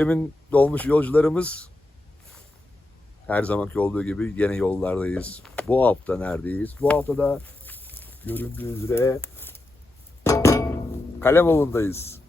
Kerim'in dolmuş yolcularımız her zamanki olduğu gibi yine yollardayız. Bu hafta neredeyiz? Bu hafta da göründüğü üzere Kalemoğlu'ndayız.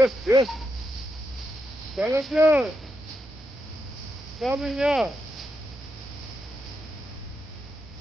Yes, yes. Selam ya. Selam ya.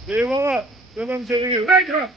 Eyvallah. Selam seni gibi. Bekle.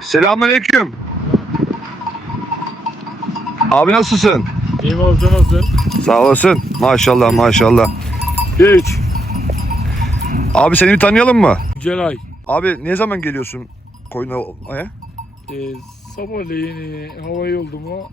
Selamünaleyküm. Abi nasılsın? Eyvallah sen nasılsın? Sağ olasın. Maşallah maşallah. Hiç. Abi seni bir tanıyalım mı? Celay. Abi ne zaman geliyorsun koyuna olmaya? Ee, sabahleyin e, hava iyi oldu mu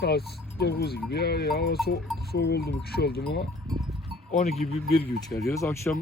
saat 9 gibi ya, hava so soğuk oldu mu kış oldu mu 12 gibi 1 gibi çıkarıyoruz. Akşam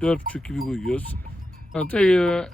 4.30 gibi uyuyoruz. Yani tek e,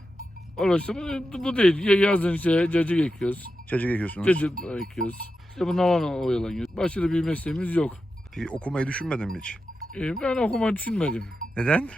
uğraştığımız bu değil. Ya- Yazın işte cacık ekiyoruz. Çocuk ekiyorsunuz. Cacık ekiyoruz. İşte bunlarla oyalanıyoruz. Başka da bir mesleğimiz yok. Peki okumayı düşünmedin mi hiç? Ee, ben okumayı düşünmedim. Neden?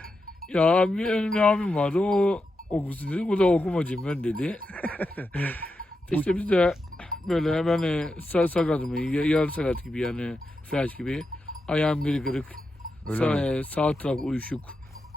Ya benim bir abim vardı o okusun dedi. O da okumacıyım ben dedi. işte biz de böyle ben e, sa sakatım. ya- Yarı sakat gibi yani felç gibi. Ayağım geri kırık. Öyle Sağ, mi? e, sağ taraf uyuşuk.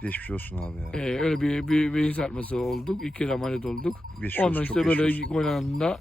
Geçmiş olsun abi ya. E, öyle bir, bir beyin sarması olduk. İki kere ameliyat olduk. Geçmiş. Ondan işte geçmiş böyle olsun. oynandığında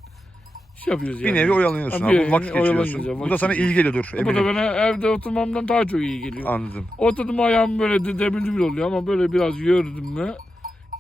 şey yapıyoruz yani. Bir nevi oyalanıyorsun abi. bir vakit geçiriyorsun. ya, Bu da vakit sana iyi geliyordur Bu da bana evde oturmamdan daha çok iyi geliyor. Anladım. Oturdum ayağım böyle de debil oluyor ama böyle biraz yordum mu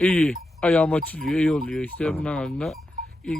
iyi. Ayağım açılıyor, iyi oluyor. İşte Evet. bundan halinde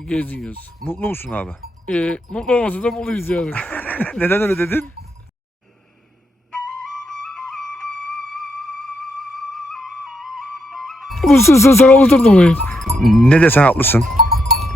geziniyoruz. Mutlu musun abi? Ee, mutlu olmasa da mutluyuz yani. Neden öyle dedin? Bu sırsa sana oturdum? Ne desen haklısın.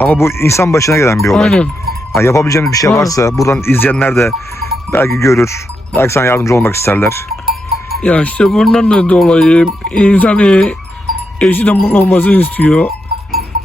Ama bu insan başına gelen bir olay. Aynen. Ha, yapabileceğimiz bir şey Ha. varsa buradan izleyenler de belki görür. Belki sana yardımcı olmak isterler. Ya işte bundan da dolayı insan e, eşi de mutlu olmasını istiyor.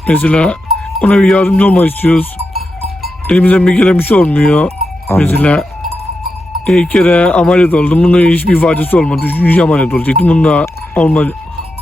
Mesela ona bir yardımcı olmak istiyoruz. Elimizden bir gelen bir şey olmuyor. Anladım. Mesela ilk kere ameliyat oldum. Bunun hiçbir faydası olmadı. Üçüncü ameliyat olacaktım. Bunda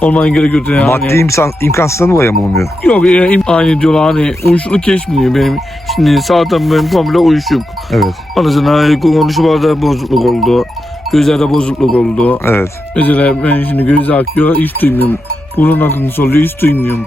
olman gerekiyordu yani. Maddi imkan, imkansızdan dolayı mı olmuyor? Yok e, im- aynı diyorlar hani uyuşukluk geçmiyor benim. Şimdi zaten benim komple uyuşuk. Evet. Sonra e, konuşmalarda bozukluk oldu. Gözlerde bozukluk oldu. Evet. Mesela ben şimdi göz akıyor hiç duymuyorum. Burun akıntısı oluyor hiç duymuyorum.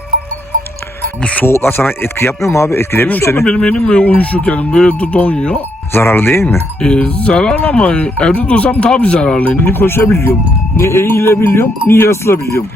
Bu soğuklar sana etki yapmıyor mu abi? Etkilemiyor mu Şu anda seni? benim elim böyle uyuşuk yani böyle do- donuyor. Zararlı değil mi? Ee, zararlı ama evde dursam tabii zararlı. Ne koşabiliyorum, ne eğilebiliyorum, ne yasılabiliyorum.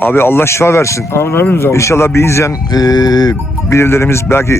Abi Allah şifa versin. Anladın mı? İnşallah bir izleyen e, birilerimiz belki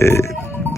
e,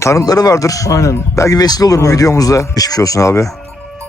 tanıkları vardır. Aynen. Belki vesile olur bu Evet. videomuzda. Hiçbir şey olsun abi.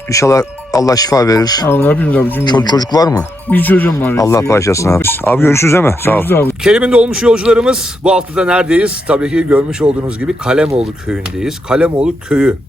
İnşallah Allah şifa verir. Anladın mı? Cümle. Ço- çocuk var mı? Bir çocuğum var. Allah işte. bağışlasın abi. Abi görüşürüz değil mi? Sağ ol. Görüşürüz abi. Kerim'in dolmuş yolcularımız bu haftada neredeyiz? Tabii ki görmüş olduğunuz gibi Kalemoğlu köyündeyiz. Kalemoğlu köyü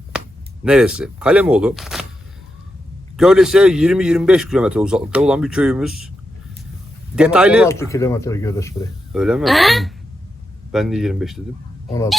neresi? Kalemoğlu Göles'e 20-25 kilometre uzaklıkta olan bir köyümüz. Detaylı 16 kilometre Göles buraya. öyle mi? Ben de 25 dedim. 16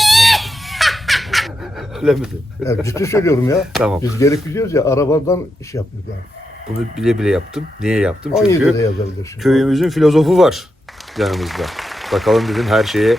Öyle mi? kilometre. Ya ciddi söylüyorum ya. Tamam. Biz gelip gidiyoruz ya arabadan iş yapıyoruz yani. Bunu bile bile yaptım. Niye yaptım? 17'de Çünkü yazabilirsin. köyümüzün filozofu var yanımızda. Bakalım dedim her şeye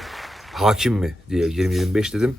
hakim mi diye 20-25 dedim.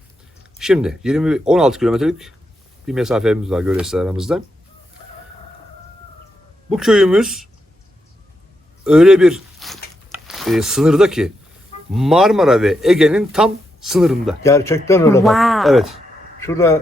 Şimdi 20 16 kilometrelik bir mesafemiz var Göres'le aramızda. Bu köyümüz öyle bir e, sınırda ki Marmara ve Ege'nin tam sınırında. Gerçekten öyle bak. Wow. Evet. Şurada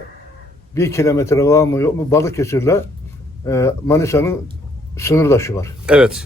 bir kilometre var mı yok mu Balıkesir'le e, Manisa'nın sınırdaşı var. Evet.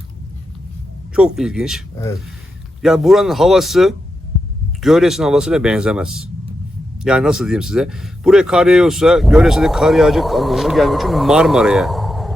Çok ilginç. Evet. Yani buranın havası Göres'in havasına benzemez. Yani nasıl diyeyim size? Buraya kar yağıyorsa Göres'e de kar yağacak anlamına gelmiyor. Çünkü Marmara'ya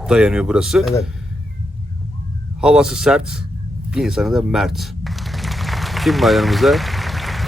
dayanıyor burası. Evet. Havası sert, insanı da mert. Kim var yanımızda?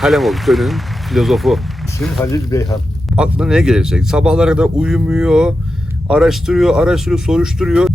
Kalemoğlu köyünün filozofu. İsmim Halil Beyhan. Aklına ne gelecek? Sabahlara kadar uyumuyor, araştırıyor, araştırıyor, soruşturuyor.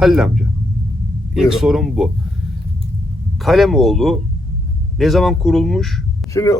Halil amca. İlk Buyurun. sorun bu. Kalemoğlu ne zaman kurulmuş? Şimdi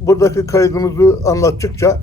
buradaki kaydımızı anlattıkça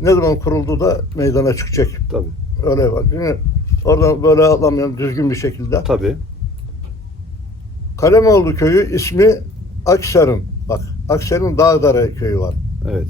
ne zaman kuruldu da meydana çıkacak. Tabii. Öyle var. Şimdi oradan böyle atlamayalım düzgün bir şekilde. Tabii. Kalemoğlu köyü ismi Aksar'ın. Bak Aksar'ın Dağdara köyü var. Evet.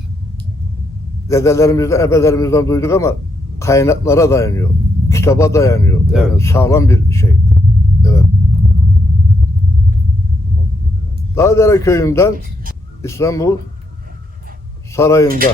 Dedelerimizden, ebelerimizden duyduk ama kaynaklara dayanıyor. Kitaba dayanıyor. Yani Evet. sağlam bir şey. Evet. Dağdere köyünden İstanbul sarayında,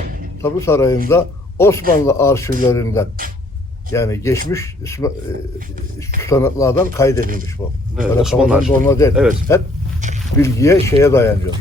tabu sarayında Osmanlı arşivlerinden yani geçmiş İsma- e, tutanaklardan kaydedilmiş bu. Evet, Böyle Osmanlı dolma değil. Evet. Hep bilgiye şeye dayanıyor.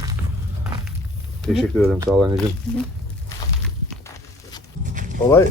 Teşekkür ederim sağ ol anneciğim. Olay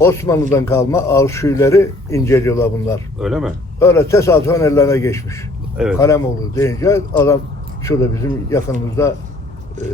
Osmanlı'dan kalma arşivleri inceliyorlar bunlar. Öyle mi? Öyle tesadüfen ellerine geçmiş. Evet. Kalemoğlu deyince adam şurada bizim yakınımızda e,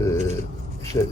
işte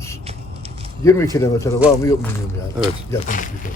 20 kilometre var mı yok mu bilmiyorum yani. Evet. Yakın bir şey.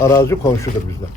Arazi komşudur bizden.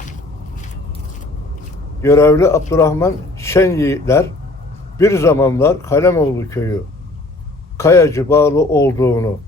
Görevli Abdurrahman Şenyiğitler bir zamanlar Kalemoğlu köyü Kayacı bağlı olduğunu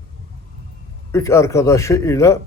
üç arkadaşı ile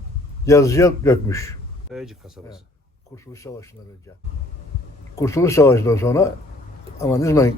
yazıya dökmüş. Kayacık kasabası. Kurtuluş Savaşı'ndan önce. Kurtuluş Savaşı'ndan sonra ama ne zaman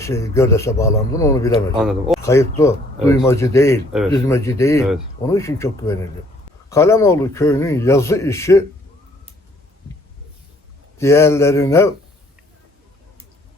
şey, Gördes'e bağlandığını onu bilemedim. Anladım. O- Kayıtlı. Evet. duymacı değil, Evet. düzmeci değil. Evet. Onun için çok güvenildi. Kalemoğlu köyünün yazı işi diğerlerine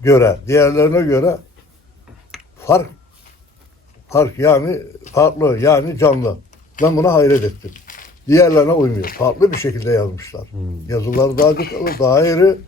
göre, diğerlerine göre fark fark yani farklı yani canlı. Ben buna hayret ettim. Diğerlerine uymuyor. Farklı bir şekilde yazmışlar. Hmm. Yazılar daha dikkatle, daha iri.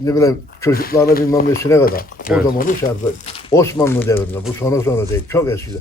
Ne bileyim çocuklarına bilmem nesine kadar. Evet. O zamanın şartı. Osmanlı devrinde. Bu sonra sonra değil. Çok eskide.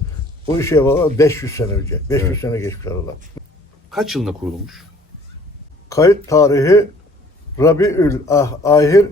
Bu işe bak 500 sene önce. 500 Evet. sene geçmiş aradan. Kaç yılında kurulmuş? Kayıt tarihi Rabiül Ah- Ahir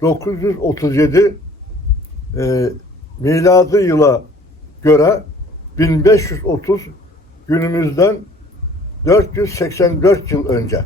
937 e, miladı yıla göre 1530 günümüzden 484 yıl önce.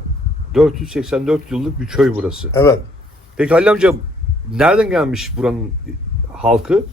484 yıllık bir köy burası. Evet. Peki Halil amca nereden gelmiş buranın halkı?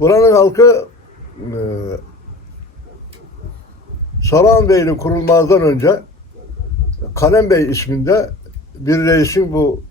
Buranın halkı e, Saranbeyli kurulmazdan önce Kalem Bey isminde bir reisin bu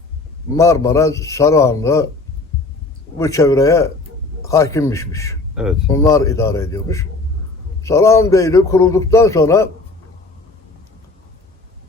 Marmara, Sarıhanlı bu çevreye hakimmişmiş. Evet. Onlar idare ediyormuş. Sarıhan Beyli kurulduktan sonra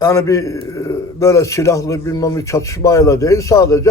yani bir e, böyle silahlı bilmem ne çatışmayla değil sadece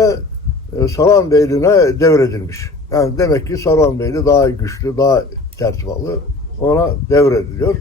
e, Sarıhan Beyliğine devredilmiş. Yani demek ki Sarıhan Beyli daha güçlü, daha tertibalı. Ona devrediliyor.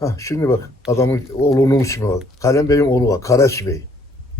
Hah, şimdi bak adamın oğlunun ismi var. Kalem Bey'in oğlu var. Kares Bey.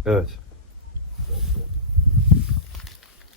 Evet.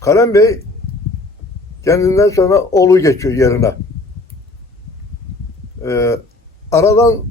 Kalem Bey kendinden sonra oğlu geçiyor yerine. Ee, aradan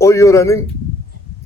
o yörenin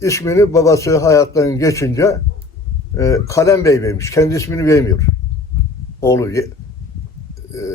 ismini babası hayattan geçince e, Kalem Bey vermiş. Kendi ismini vermiyor. Oğlu. ye-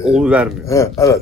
Oğlu vermiyor. He, evet.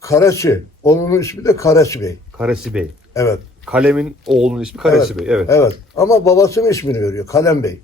Karesi. Oğlunun ismi de Karesi Bey. Karesi Bey. Evet. Kalemin oğlunun ismi Karesi Bey. Evet. Evet. Ama babasının ismini veriyor. Kalem Bey.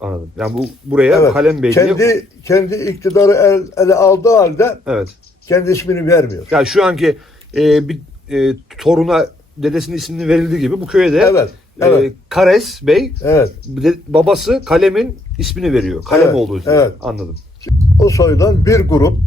Anladım. Yani bu buraya Evet. Kalem Bey diye... kendi kendi iktidarı el, ele aldığı halde Evet. kendi ismini vermiyor. Yani şu anki e, bir e, toruna dedesinin ismini verildiği gibi bu köye de Evet, e, evet. Kares Bey Evet. de- babası Kalem'in ismini veriyor. Kalem Evet, olduğu için. evet. Anladım. O soydan bir grup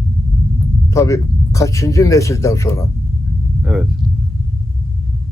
tabi kaçıncı nesilden sonra Evet.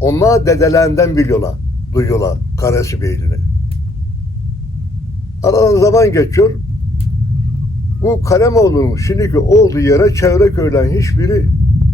Onlar dedelerinden biliyorlar, duyuyorlar Karesi Beyliğini. Aradan zaman geçiyor. Bu Kalemoğlu'nun şimdiki olduğu yere çevre köylerin hiçbiri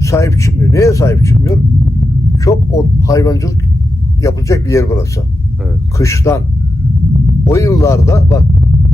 sahip çıkmıyor. Neye sahip çıkmıyor? Çok o hayvancılık yapılacak bir yer burası. Evet. Kıştan. O yıllarda bak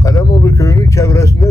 Kalemoğlu köyünün çevresinde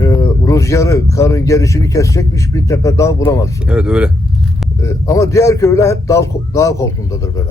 e, rüzgarı, karın gelişini kesecek hiçbir tepe dağ bulamazsın. Evet öyle. E, ama diğer köyler hep dağ, dağ koltuğundadır böyle.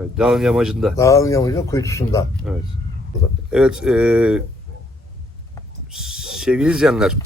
Evet, dağın yamacında. Dağın yamacının kuytusunda. Evet. Evet, e, sevgili izleyenler,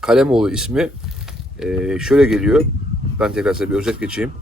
Kalemoğlu ismi e, şöyle geliyor. Ben tekrar size bir özet geçeyim.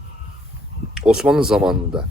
Osmanlı zamanında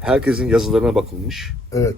herkesin yazılarına bakılmış. Evet,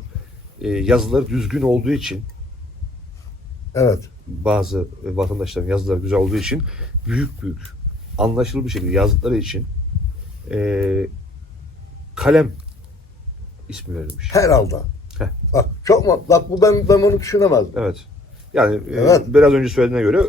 E, yazıları düzgün olduğu için evet. bazı vatandaşların yazıları güzel olduğu için büyük büyük anlaşılır bir şekilde yazdıkları için e, kalem ismi verilmiş. Herhalde. Bak çok mu? Bak bu ben ben bunu düşünemezdim. Evet. Yani e, Evet. biraz önce söylediğine göre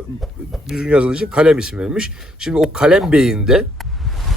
düzgün yazıldığı için kalem ismi verilmiş. Şimdi o kalem beyinde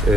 e,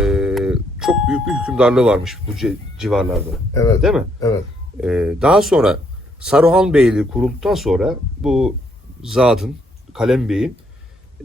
çok büyük bir hükümdarlığı varmış bu ci- civarlarda. Evet. Değil mi? Evet. E, daha sonra Saruhan Beyliği kurulduktan sonra bu zatın, Kalem Bey'in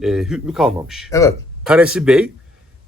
e, hükmü kalmamış. Evet. Karesi Bey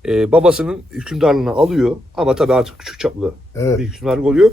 e, babasının hükümdarlığını alıyor ama tabii artık küçük çaplı Evet. bir hükümdarlık oluyor.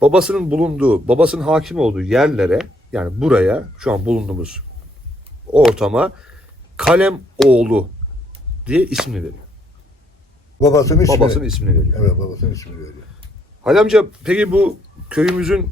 Babasının bulunduğu, babasının hakim olduğu yerlere yani buraya şu an bulunduğumuz ortama Kalem Oğlu diye ismini veriyor. Babasının ismini. Babasının ismini veriyor. Evet babasının ismini veriyor. Halil amca peki bu köyümüzün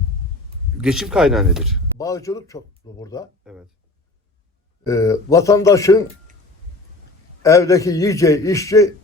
geçim kaynağı nedir? Bağcılık çoktu burada. Evet. Ee, vatandaşın evdeki yiyeceği, işçi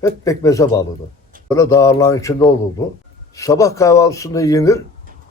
hep pekmeze bağlıdı. Böyle dağarların içinde olurdu. Sabah kahvaltısında yenir,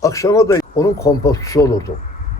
akşama da onun kompostusu olurdu.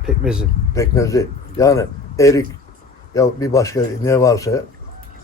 Pekmezin. Pekmezi. Yani erik ya bir başka ne varsa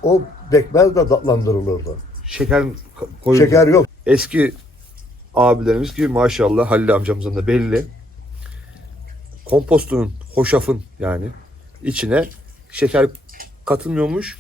o pekmez de tatlandırılırdı. Şeker koyuldu. Şeker yok. eski abilerimiz gibi maşallah Halil amcamızın da belli. Kompostunun, hoşafın yani içine şeker katılmıyormuş.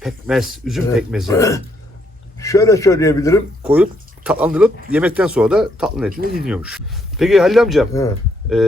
Pekmez, üzüm Evet. pekmezi Şöyle söyleyebilirim. koyup tatlandırılıp yemekten sonra da tatlı niyetine yeniyormuş. Peki Halil amcam, Evet. e,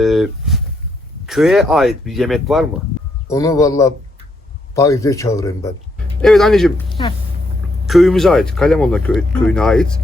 köye ait bir yemek var mı? Onu vallahi Paris'e çağırayım ben. Evet anneciğim. Köyümüze ait, Kalemoğlu köy, köyüne ait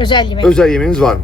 Özel yemek. özel yemeğiniz var mı?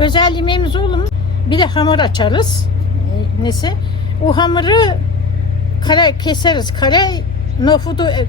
Özel yemeğimiz oğlum. Bir de hamur açarız. Ee, nesi? O hamuru kare keseriz. Kare nohudu e-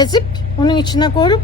ezip onun içine koyup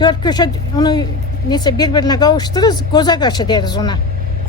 dört köşe onu neyse birbirine kavuştururuz. Goza kaşı deriz ona.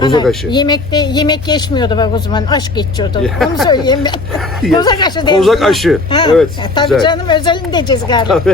Ana, kaşı. Yemekte yemek geçmiyordu bak o zaman. Aşk geçiyordu. Onu söyleyeyim ben. Goza kaşı deriz. Kozak ona. aşı. Ha, Evet, Tabii güzel. canım özelini diyeceğiz galiba.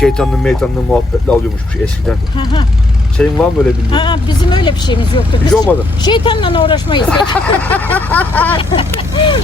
Şeytanlı meytanlı muhabbetle alıyormuşmuş eskiden. Senin var mı böyle bildiğin? Aa, bizim öyle bir şeyimiz yoktu. Hiç olmadı. Şeytanla uğraşmayız.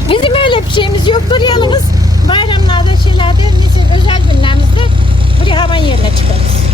bizim öyle bir şeyimiz yoktur yalnız. Bayramlarda, şeylerde, neyse özel günlerimizde buraya havan yerine çıkarız.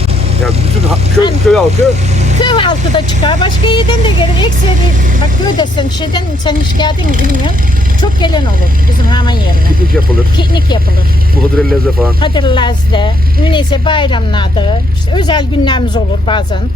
Yani bütün ha- köy, köy halkı Köy halkı da çıkar. Başka yerden de gelir. Ekseri, bak köyde sen şeyden sen hiç geldin mi bilmiyorum. Çok gelen olur bizim havan yerine. piknik yapılır. Piknik yapılır. Bu Hıdrellez'de falan. Kadirlaz'da, neyse bayramlarda, işte özel günlerimiz olur bazen.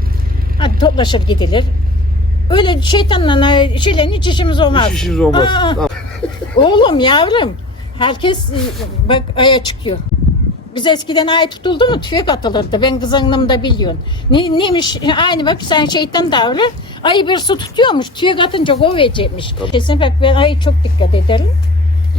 Hadi toplaşır gidilir. Öyle şeytanla şeylerin hiç işimiz olmaz. Hiç işiniz olmaz. Aa, oğlum yavrum, herkes e, bak aya çıkıyor. Biz eskiden ay tutuldu mu tüfek atılırdı. Ben kızanlığımda biliyorsun. Ne, neymiş aynı bak sen şeytan davranır. Ayı bir su tutuyormuş. Tüfek atınca kovayacakmış. Kesin bak ben ayı çok dikkat ederim.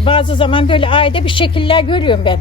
Bazı zaman böyle ayda bir şekiller görüyorum ben.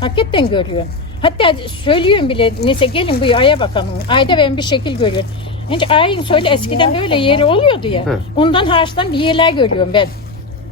Hakikaten görüyorum. Hatta söylüyorum bile neyse gelin bu aya bakalım. Ayda ben bir şekil görüyorum. Önce ayın söyle eskiden böyle yeri oluyordu ya. Hı. Ondan harçtan bir yerler görüyorum ben.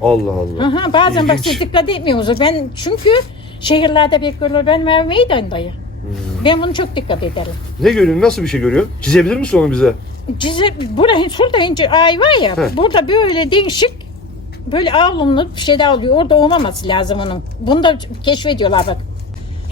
Allah Allah. Aha, bazen bak siz dikkat etmiyorsunuz. Ben çünkü şehirlerde bekliyorlar. Ben ev meydandayım. Hmm. Ben bunu çok dikkat ederim. Ne görüyorsun? Nasıl bir şey görüyorsun? Çizebilir misin onu bize? Cize, burada şurada ince ay var ya. Heh. Burada böyle değişik böyle avlumlu bir şey daha oluyor. Orada olmaması lazım onun. Bunu da keşfediyorlar bak.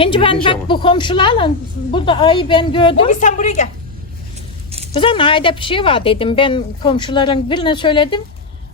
Şimdi ben bak ama. bu komşularla burada ayı ben gördüm. Bobby sen buraya gel. Kızım ayda bir şey var dedim. Ben komşuların birine söyledim.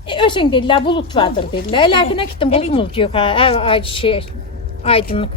E, Ösen dediler bulut vardır dediler. Elakine gittim bulut mulut yok ha. Ev, ay, şey, aydınlık.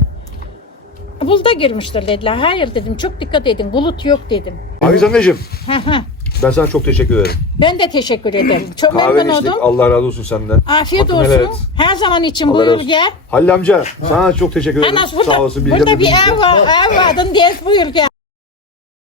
Bulda girmiştir dediler. Hayır dedim çok dikkat edin bulut yok dedim. Aziz anneciğim Hı hı. ben sana çok teşekkür ederim. ben de teşekkür ederim. Çok Kahve memnun içtik. oldum. Allah razı olsun senden. Afiyet Hakkını olsun. helal et. Her zaman için Allah buyur olsun. gel. Halil amca sana çok teşekkür ederim. Anas burada, Sağ olasın. burada bir ev var. Ev vardın diye buyur gel.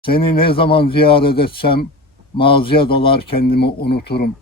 Seni ne zaman ziyaret etsem maziye dalar kendimi unuturum.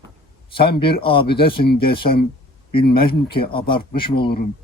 Sen bir abidesin desem bilmem ki abartmış mı olurum.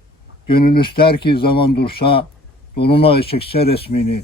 Gönül ister ki zaman dursa dolunay çekse resmini.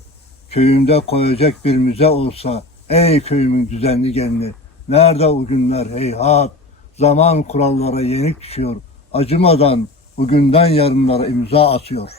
Köyümde koyacak bir müze olsa ey köyümün düzenli gelini. Nerede o günler heyhat. Zaman kurallara yenik düşüyor. Acımadan bugünden yarınlara imza atıyor.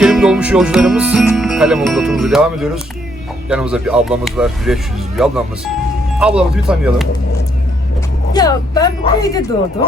Kerim dolmuş yolcularımız Kalemoğlu'nda turumuza devam ediyoruz. Yanımızda bir ablamız var. Güreş yüzlü bir ablamız. Ablamızı bir tanıyalım. Ya ben bu köyde doğdum.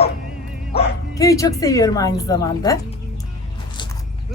Köyü çok seviyorum aynı zamanda.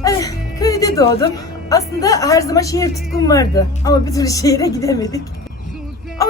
Eh, köyde doğdum. Aslında her zaman şehir tutkum vardı. Ama bir türlü şehire gidemedik.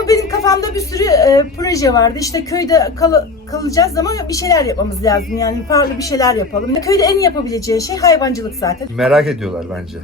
Ama benim kafamda bir sürü e, proje vardı. İşte köyde kal- kalacağız ama bir şeyler yapmamız lazım. Yani farklı bir şeyler yapalım. Köyde en yapabileceği şey hayvancılık zaten. Merak ediyorlar bence.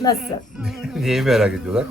Nasıl? Niye merak ediyorlar?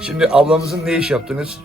Şimdi ablamızın ne iş yaptığınız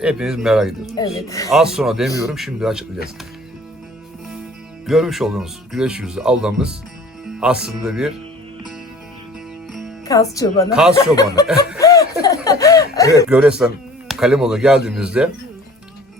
hepiniz merak ediyorsunuz. Evet. Az sonra demiyorum şimdi açıklayacağız. Görmüş olduğunuz güneş yüzlü ablamız aslında bir Kaz çobanı. kaz çobanı. evet Görestan Kalemoğlu'na geldiğimizde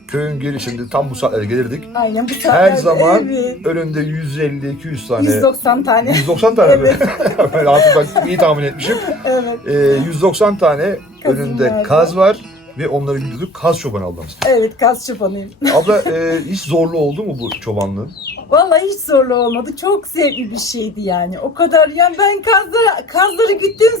köyün girişinde tam bu saatlere gelirdik. Aynen bu Her saatlerde, zaman evet. önünde 150-200 tane 190 tane. 190 tane mi? Ben iyi tahmin etmişim. evet. Ee, 190 tane Kazım önünde vardı. kaz var ve onları güldürdük kaz çobanı ablamız. Evet kaz çobanıyım. Abla e, hiç zorlu oldu mu bu çobanlığın? Vallahi hiç zorlu olmadı. Çok zevkli bir şeydi yani. O kadar yani ben kazları, kazları güttüğüm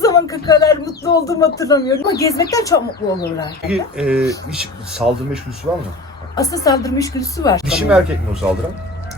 zaman kadar mutlu olduğumu hatırlamıyorum. Ama gezmekten çok mutlu olurlar. Peki e, hiç saldırma içgüdüsü var mı? Aslında saldırma içgüdüsü var. Dişi mi erkek mi o saldıran?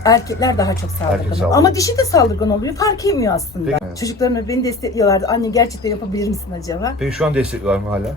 Erkekler daha çok Erkek saldırgan. saldırgan. Ama dişi de saldırgan oluyor. Fark etmiyor aslında. Peki. Çocuklarım beni destekliyorlardı. Anne gerçekten yapabilir misin acaba? Peki şu an destekliyorlar mı hala?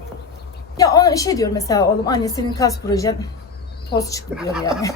Ya ona şey diyor mesela oğlum anne senin kaz projen poz çıktı diyor yani.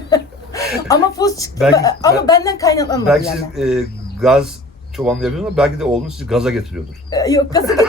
ama poz çıktı Belki- ama benden kaynaklanmadı Belki yani. siz e, gaz çobanlığı yapıyorsunuz ama belki de oğlunuz sizi gaza getiriyordur. Ee, Yok kazı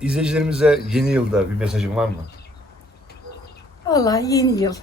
İzleyicilerimize yeni yılda bir mesajın var mı? Vallahi yeni yıl.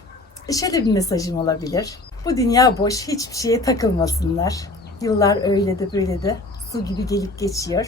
Şöyle bir mesajım olabilir. Bu dünya boş, hiçbir şeye takılmasınlar. Yıllar öyle de böyle de su gibi gelip geçiyor.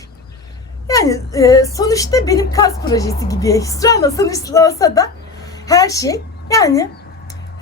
Yani e, sonuçta benim kaz projesi gibi hüsranla sonuçlansa da her şey yani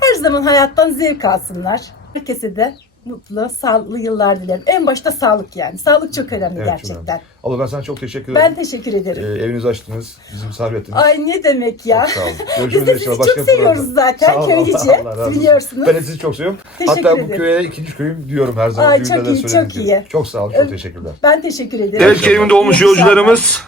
her zaman hayattan zevk alsınlar. Herkese de mutlu, sağlıklı yıllar dilerim. En başta sağlık yani. Sağlık çok önemli Evet, çok gerçekten. Abla ben sana çok teşekkür ederim. Ben teşekkür ederim. evinizi açtınız, bizi misafir ettiniz. Ay ne demek ya. Çok sağ olun. Biz Görüşmek de üzere sizi başka çok bir seviyoruz programda. zaten Sağ olun, köylüce. Allah. Biliyorsunuz. Ben de sizi çok seviyorum. Teşekkür Hatta bu ederim. köye ikinci köyüm diyorum her zaman. Ay, çok iyi, çok iyi. Çok sağ olun, çok Evet. teşekkürler. Ben teşekkür ederim. Evet Kerim'in dolmuş yolcularımız.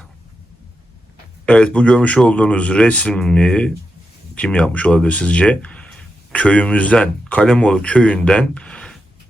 Evet bu görmüş olduğunuz resmi kim yapmış olabilir sizce? Köyümüzden, Kalemoğlu köyünden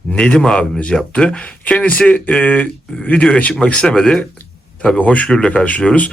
Nedim abimiz yaptı. Kendisi e, videoya çıkmak istemedi. Tabii hoşgörüyle karşılıyoruz.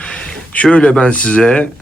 Şöyle ben size,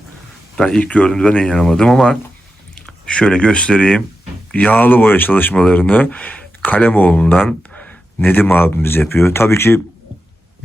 ben ilk gördüğümde ben inanamadım ama şöyle göstereyim. Yağlı boya çalışmalarını Kalemoğlu'ndan Nedim abimiz yapıyor. Tabii ki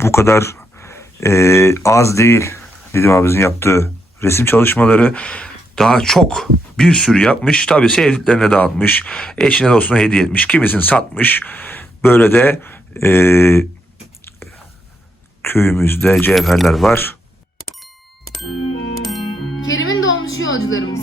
bu kadar e, az değil Nedim abimizin yaptığı resim çalışmaları. Daha çok bir sürü yapmış. Tabii sevdiklerine dağıtmış. Eşine dostuna hediye etmiş. Kimisini satmış. Böyle de e, köyümüzde cevherler var. olmuş yolcularımız.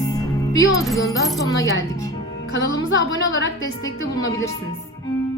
Bir yolculuğun daha sonuna geldik. Kanalımıza abone olarak destekte bulunabilirsiniz.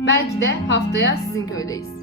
Belki de haftaya sizin köydeyiz.